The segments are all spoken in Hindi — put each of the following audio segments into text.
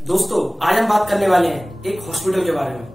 दोस्तों, आज हम बात करने वाले हैं एक हॉस्पिटल के बारे में,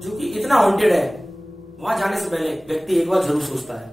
जो कि इतना हॉन्टेड है। वहाँ जाने से पहले व्यक्ति एक बार ज़रूर सोचता है।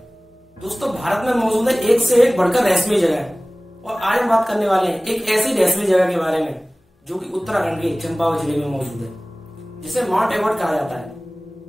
दोस्तों, भारत में मौजूद है एक से एक बढ़कर रहस्यमय जगह। है और आज हम बात करने वाले हैं एक ऐसी रहस्यमय जगह के बारे में, जो कि उत्तराखंड के चंपावत ज़िले में मौजूद है, जिसे माउंट एवर्ट कहा जाता है।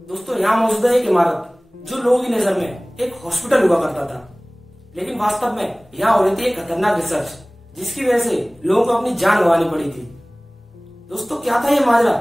दोस्तों, यहाँ मौजूद है एक इमारत, जो लोगों की नज़र में एक हॉस्पिटल हुआ करता था। लेकिन वास्तव में यहाँ हो रही थी एक खतरनाक रिसर्च जिसकी वजह से लोगों को अपनी जान गंवानी पड़ी थी। दोस्तों, क्या था ये माजरा?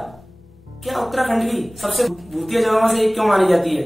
क्या उत्तराखंड की सबसे भूतिया जगह से एक क्यों मानी जाती है?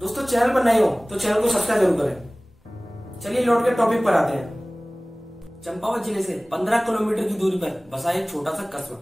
दोस्तों, चैनल पर नए हो तो चैनल को सब्सक्राइब ज़रूर करें। चलिए, लौट के टॉपिक पर आते हैं। चंपावत ज़िले से 15 किलोमीटर की दूरी पर बसा एक छोटा सा कस्बा।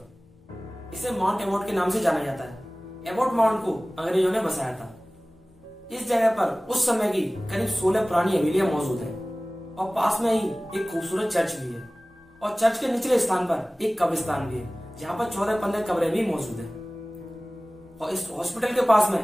इसे माउंट एवोर्ड के नाम से जाना जाता है। एवोर्ड माउंट को अंग्रेज़ों ने बसाया था। इस जगह पर उस समय की करीब 16 पुरानी हवेलियाँ मौजूद है और पास में ही एक खूबसूरत चर्च भी है और चर्च के निचले स्थान पर एक कब्रिस्तान भी है। जहाँ पर चौदह पंद्रह कमरे भी मौजूद है। और इस हॉस्पिटल के पास में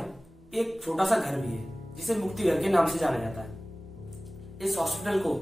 एक छोटा सा घर भी है, जिसे मुक्ति घर के नाम से जाना जाता है। इस हॉस्पिटल को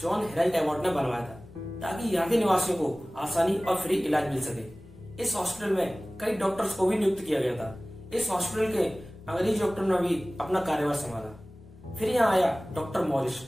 जॉन हेराल्ड अवार्ड ने बनवाया था, ताकि यहाँ के निवासियों को आसानी और फ्री इलाज मिल सके। इस हॉस्पिटल में कई डॉक्टर्स को भी नियुक्त किया गया था। इस हॉस्पिटल के अंग्रेज़ी डॉक्टर ने भी अपना कार्यभार संभाला। फिर यहाँ आया डॉक्टर मॉरिस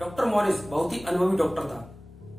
डॉक्टर मॉरिस बहुत ही अनुभवी डॉक्टर था,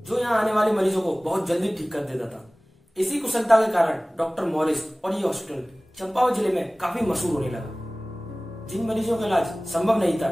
जो यहाँ आने वाले मरीजों को बहुत जल्दी ठीक कर देता था। इसी कुशलता के कारण डॉक्टर मॉरिस और ये हॉस्पिटल चंपावत ज़िले में काफ़ी मशहूर होने लगा। जिन मरीजों का इलाज संभव नहीं था,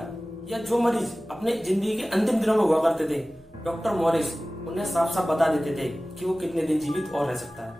या जो मरीज़ अपने ज़िंदगी के अंतिम दिनों में हुआ करते थे, डॉक्टर मॉरिस उन्हें साफ़ साफ़ बता देते थे कि वो कितने दिन जीवित और रह सकता है।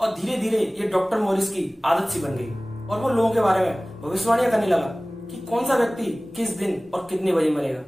और धीरे धीरे ये डॉक्टर मॉरिस की आदत सी बन गई और वो लोगों के बारे में भविष्यवाणियाँ करने लगा कि कौन सा व्यक्ति किस दिन और कितने बजे मरेगा।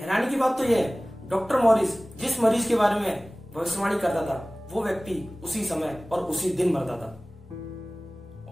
हैरानी की बात तो यह है, डॉक्टर मॉरिस जिस मरीज़ के बारे में भविष्यवाणी करता था वो व्यक्ति उसी समय और उसी दिन मरता था।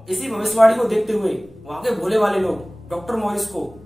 इसी भविष्यवाणी को देखते हुए वहाँ के भोले वाले लोग, डॉक्टर मॉरिस को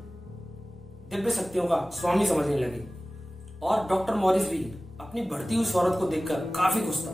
दिव्य शक्तियों का स्वामी समझने लगे। और डॉक्टर मॉरिस भी अपनी बढ़ती हुई शौरत को देखकर काफ़ी खुश था।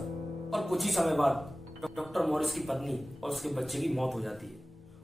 और कुछ ही समय बाद डॉक्टर मॉरिस की पत्नी और उसके बच्चे की मौत हो जाती है।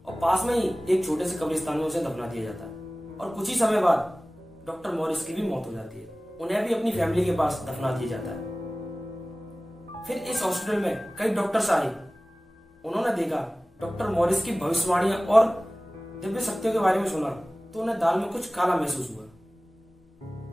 और पास में ही एक छोटे से कब्रिस्तान में उसे दफना दिया जाता है। और कुछ ही समय बाद डॉक्टर मॉरिस की भी मौत हो जाती है। उन्हें भी अपनी फैमिली के पास दफना दिया जाता है। फिर इस हॉस्पिटल में कई डॉक्टर्स आए। उन्होंने देखा, डॉक्टर मॉरिस की भविष्यवाणियाँ और दिव्य शक्तियों के बारे में सुना तो उन्हें दाल में कुछ काला महसूस हुआ।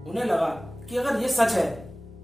उन्हें लगा कि अगर ये सच है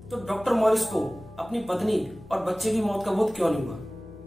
तो डॉक्टर मॉरिस को अपनी पत्नी और बच्चे की मौत का बोध क्यों नहीं हुआ?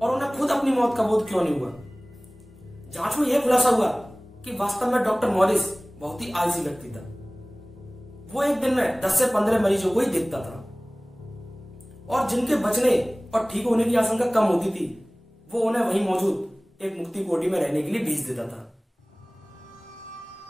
और उन्हें खुद अपनी मौत का बोध क्यों नहीं हुआ? जाँच में यह खुलासा हुआ कि वास्तव में डॉक्टर मॉरिस बहुत ही आलसी व्यक्ति था। वो एक दिन में 10 से 15 मरीजों को ही देखता था। और जिनके बचने और ठीक होने की आशंका कम होती थी, वो उन्हें वहीं मौजूद एक मुक्ति कोटी में रहने के लिए भेज देता था।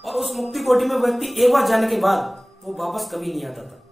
और उस मुक्ति कोटी में व्यक्ति एक बार जाने के बाद वो वापस कभी नहीं आता था।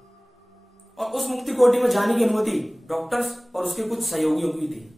और उस मुक्ति कोटी में जाने की अनुमति डॉक्टर्स और उसके कुछ सहयोगियों की थी।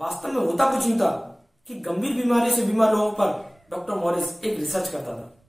वास्तव में होता कुछ नहीं था कि गंभीर बीमारी से बीमार लोगों पर डॉक्टर मॉरिस एक रिसर्च करता था।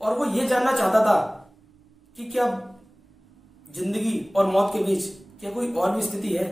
और वो ये जानना चाहता था कि क्या ज़िंदगी और मौत के बीच क्या कोई और भी स्थिति है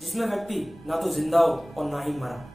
जिसमें व्यक्ति ना तो ज़िंदा हो और ना ही मरा?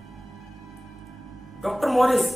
डॉक्टर मॉरिस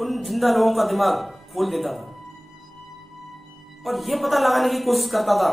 उन ज़िंदा लोगों का दिमाग खोल देता था और यह पता लगाने की कोशिश करता था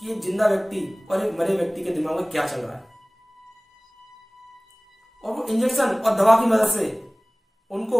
कि एक ज़िंदा व्यक्ति और एक मरे व्यक्ति के दिमाग में क्या चल रहा है। और वो इंजेक्शन और दवा की मदद से उनको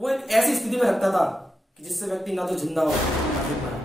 वो एक ऐसी स्थिति में रखता था कि जिससे व्यक्ति ना तो ज़िंदा हो, ना ही मरा।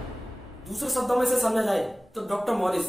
दूसरे शब्दों में से समझा जाए तो डॉक्टर मॉरिस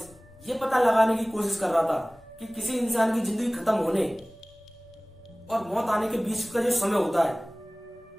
ये पता लगाने की कोशिश कर रहा था कि किसी इंसान की ज़िंदगी खत्म होने और मौत आने के बीच का जो समय होता है,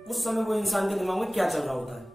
उस समय वो इंसान के दिमाग में क्या चल रहा होता है?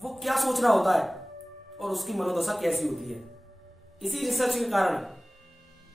वो क्या सोच रहा होता है? और उसकी मनोदशा कैसी होती है? इसी रिसर्च के कारण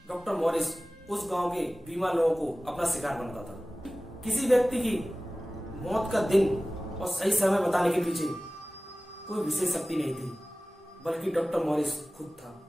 डॉक्टर मॉरिस उस गाँव के बीमार लोगों को अपना शिकार बनता था। किसी व्यक्ति की मौत का दिन और सही समय बताने के पीछे कोई विशेष शक्ति नहीं थी। बल्कि डॉक्टर मॉरिस खुद था।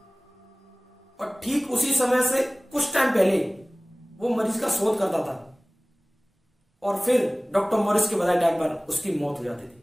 और ठीक उसी समय से, कुछ टाइम पहले, वो मरीज़ का शोध करता था। और फिर डॉक्टर मॉरिस के बताए टाइम पर उसकी मौत हो जाती थी।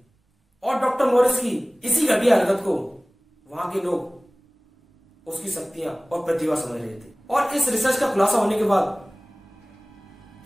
और डॉक्टर मॉरिस की इसी घटिया हरकत को, वहाँ के लोग उसकी शक्तियाँ और प्रतिभा समझ रहे थे। और इस रिसर्च का खुलासा होने के बाद,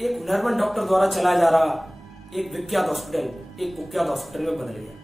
एक हुनरमंद डॉक्टर द्वारा चलाया जा रहा एक विख्यात हॉस्पिटल एक कुख्यात हॉस्पिटल में बदल गया।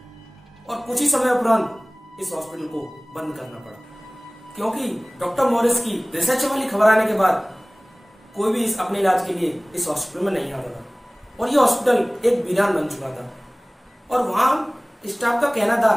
और कुछ ही समय उपरांत इस हॉस्पिटल को बंद करना पड़ा। क्योंकि डॉक्टर मॉरिस की रिसर्च वाली खबर आने के बाद कोई भी इस अपने इलाज के लिए इस हॉस्पिटल में नहीं आता था। और ये हॉस्पिटल एक वीरान बन चुका था। और वहाँ स्टाफ का कहना था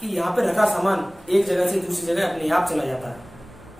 कि यहाँ पे रखा सामान एक जगह से दूसरी जगह अपने आप चला जाता है।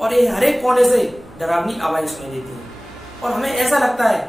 और ये हर एक कोने से डरावनी आवाज़ सुनाई देती है। और हमें ऐसा लगता है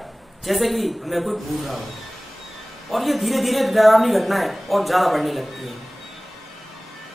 जैसे कि हमें कोई भूल रहा हो। और ये धीरे धीरे डरावनी घटनाएँ और ज़्यादा बढ़ने लगती है।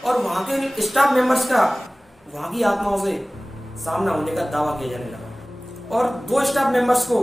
और वहाँ के स्टाफ मेंबर्स का वहाँ की आत्माओं से सामना होने का दावा किया जाने लगा। और दो स्टाफ मेंबर्स को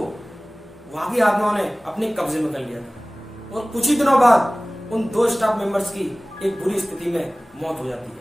वहाँ की आत्माओं ने अपने कब्जे में कर लिया था। और कुछ ही दिनों बाद उन दो स्टाफ मेंबर्स की एक बुरी स्थिति में मौत हो जाती है।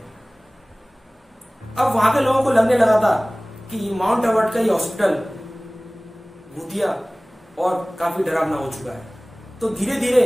अब वहाँ के लोगों को लगने लगा था कि माउंट एवर्ट का ये हॉस्पिटल भूतिया और काफ़ी डरावना हो चुका है। तो धीरे धीरे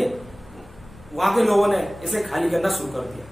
वहाँ के लोगों ने इसे खाली करना शुरू कर दिया।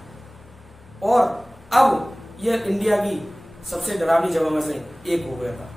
और अब यह इंडिया की सबसे डरावनी जगह में से एक हो गया था।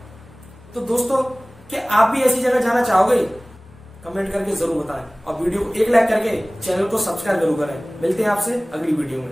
तो दोस्तों, क्या आप भी ऐसी जगह जाना चाहोगे? कमेंट करके ज़रूर बताएँ और वीडियो को एक लाइक करके चैनल को सब्सक्राइब ज़रूर करें। मिलते हैं आपसे अगली वीडियो में।